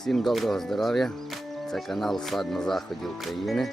Всім доброго здоров'я. Це канал Сад на Заході України.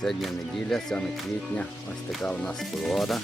Сьогодні неділя, 7 квітня. Ось така у нас погода.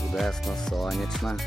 Чудесна, сонячна.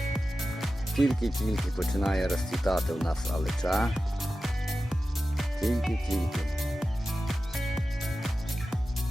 Тільки-тільки починає розцвітати у нас алича. Тільки-тільки.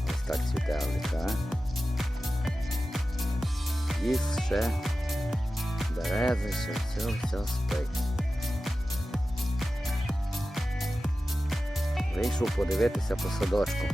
Ось так цвіте алича. І ще берези, ще все, все спить. Вийшов подивитися по садочку.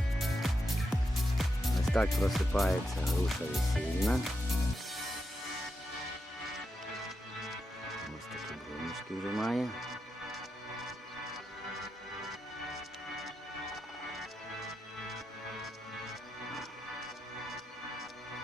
Ось так просипається груша весільна. Ось такі брунички вже має.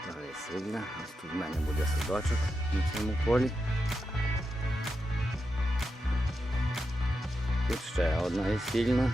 Весільна. Ось тут в мене буде садочок на цьому полі. Тут ще одна весільна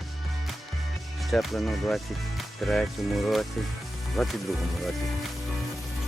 щеплена в 23-му році, 22-му році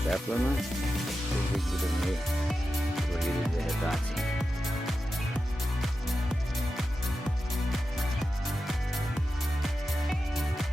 Щеплено. Тут буде в вегетацію.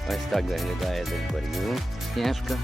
Ось так виглядає десь бар'ю, сніжка.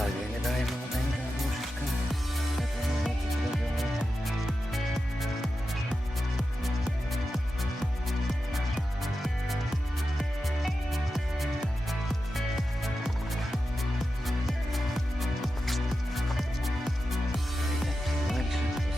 зробила. Далі по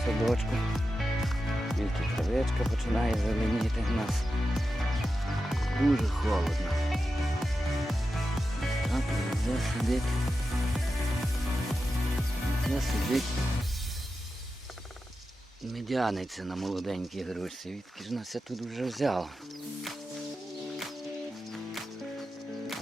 садочку. Тільки травичка починає зеленіти в нас. Дуже холодно. Так, вже сидить. Вже сидить. Медяниця на молоденькій грушці. Відки ж нас я тут вже взяв.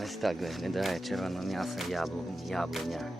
Ось так виглядає червоне м'ясо яблу- яблуня.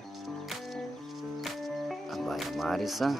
Абая Маріса.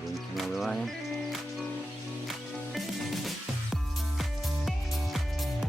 Бруньки наливаємо.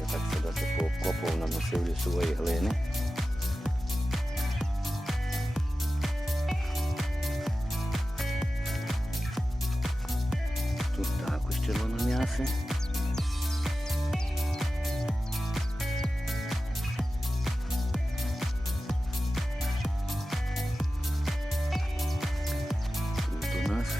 Я так себе це пообкопував, наносив лісової глини.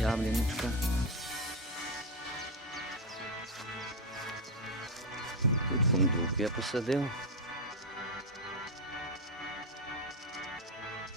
Ябліночка. Тут фундук я посадив.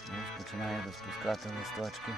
Ось починає розпускати листочки.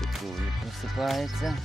Просипається. Просипається.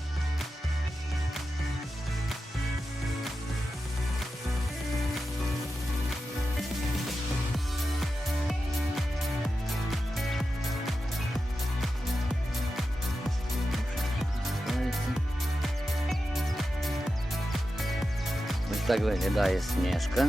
Так виглядає сніжка.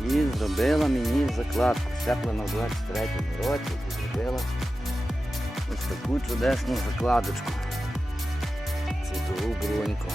І зробила мені закладку. Щеплена в 23-му році і зробила ось таку чудесну закладочку. Цвітову бруньку.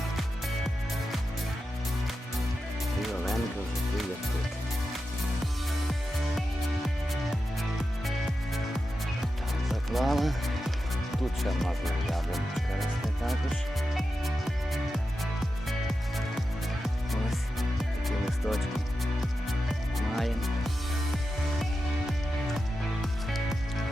І Оленка вже як тут. Заклала. Тут ще в нас яблуночка росте також.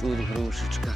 Тут грушечка.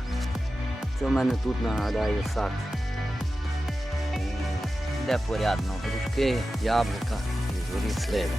Це в мене тут нагадаю сад. Де порядно грушки, яблука і зорі сливи.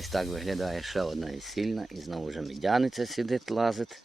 Ось так виглядає ще одна і сильна, і знову вже медяниця сидить, лазить.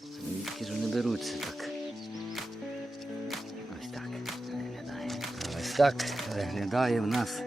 Звідки ж вони беруться так? Ось так виглядає. Ось так виглядає в нас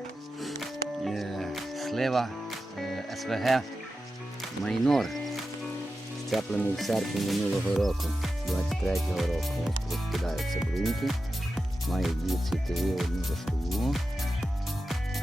е, слива е, СВГ Майнор. Щеплений в серпні минулого року, 23-го року. Розкидаються бруньки. Має дві цвітові, одну ростову.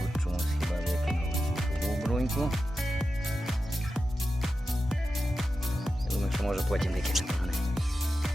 Тут чомусь хіба викинули цвітову бруньку. Я думаю, що може потім викинемо вони.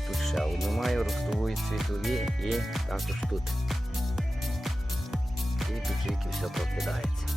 Тут ще одну маю, ростову і цвітові і також тут. Тільки-тільки все прокидається.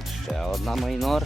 Тут ще одна майнор.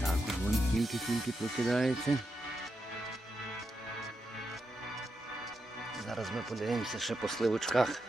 Також вон тільки-тільки прокидається. Зараз ми подивимося ще по сливочках.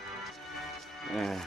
Е,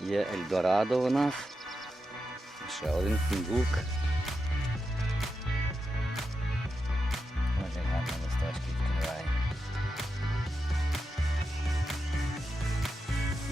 Є Ельдорадо у нас. Ще один фіндук.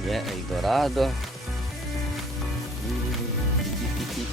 Є Ельдорадо.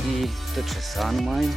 І, чесан має.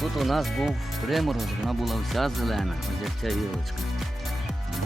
Тут у нас був приморозок, вона була вся зелена, ось як ця гілочка.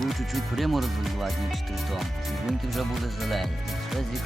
Був чуть-чуть приморозок два дні чи тому. Буньки вже були зелені. Щось їх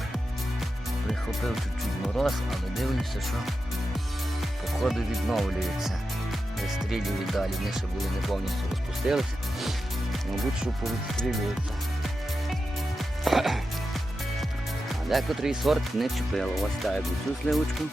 прихопив чуть-чуть мороз, але дивлюся, що походу відновлюються. Вистрілюють далі. Вони ще були не повністю розпустилися. Мабуть, що повідстрілюються. Декотрий сорт не чіпило. Ось так як цю сливочку.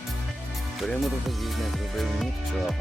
Приморозок їй не зробив нічого.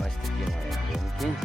Ось такі має гринки.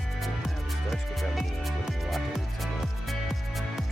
Листочки треба буде формувати від цього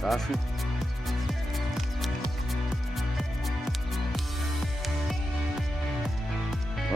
часу.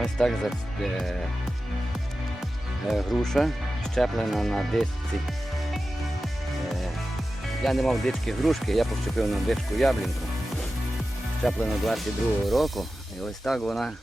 Ось так за е, е, груша щеплена на 10 я не мав дички грушки, я почепив на дичку яблінку. Щеплена 22 року. І ось так вона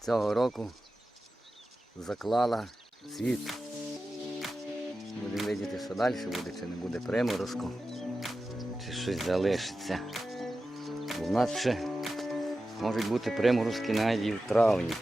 цього року заклала цвіт. Будемо видіти, що далі буде, чи не буде приморозку, чи щось залишиться. Бо в нас ще можуть бути приморозки навіть і в травні.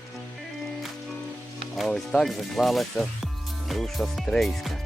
А ось так заклалася груша стрейська.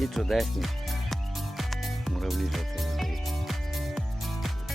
І чудесні. Муравлі жовті здається.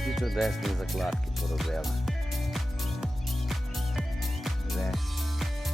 І чудесні закладки поробила.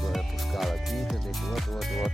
Вже пускала квіти, десь от-от-от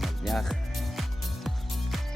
на днях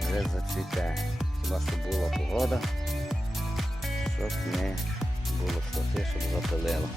вже зацвіте. Хіба що була погода, щоб не було слоти, щоб запилило.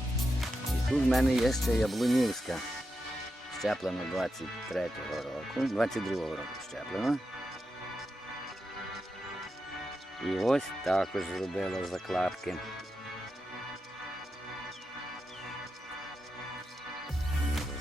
І тут в мене є ще яблунівська, щеплена 23-го року, 22-го року щеплена. І ось також зробила закладки.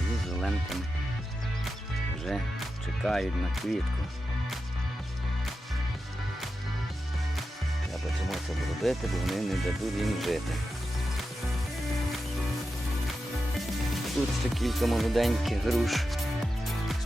І зеленками вже чекають на квітку. Треба чомусь обробити, бо вони не дадуть їм жити. Тут ще кілька молоденьких груш,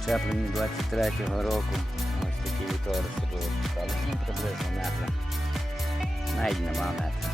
щеплені 23-го року. Ось такі віториси були стали ну, приблизно метра. Навіть нема метра.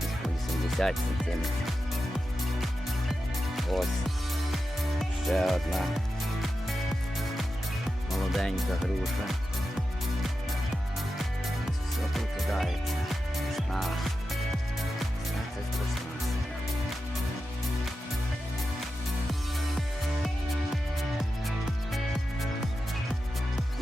Десь 80 сантиметрів. Ось ще одна молоденька груша. Все покидається.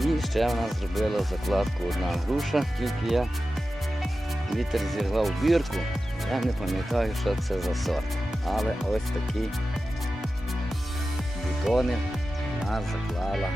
І ще вона зробила закладку одна груша, тільки я вітер зірвав бірку, я не пам'ятаю, що це за сорт. Але ось такі бутони вона заклала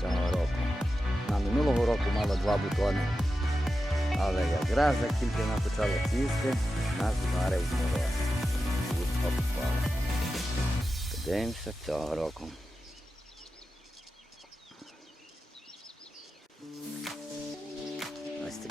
цього року. На минулого року мала два бутони. Але якраз як тільки вона почала цвісти, нас вдарив мороз. Тут. Подивимося цього року.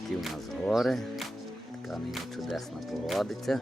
Такі у нас гори. Така мені чудесна погодиться.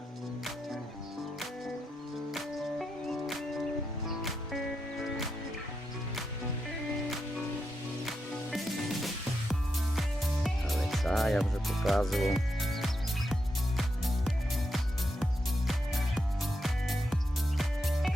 Олекса я вже показував.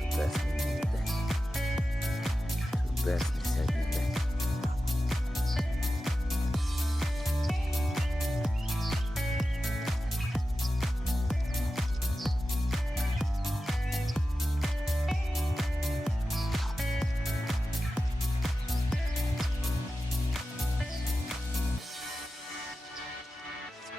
Чудесний день. Чудесний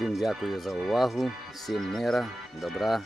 Всім дякую за увагу, всім мира, добра.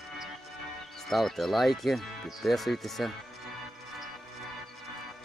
Ставте лайки, підписуйтеся.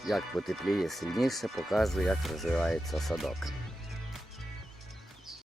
Як потепліє сильніше, показую, як розвивається садок.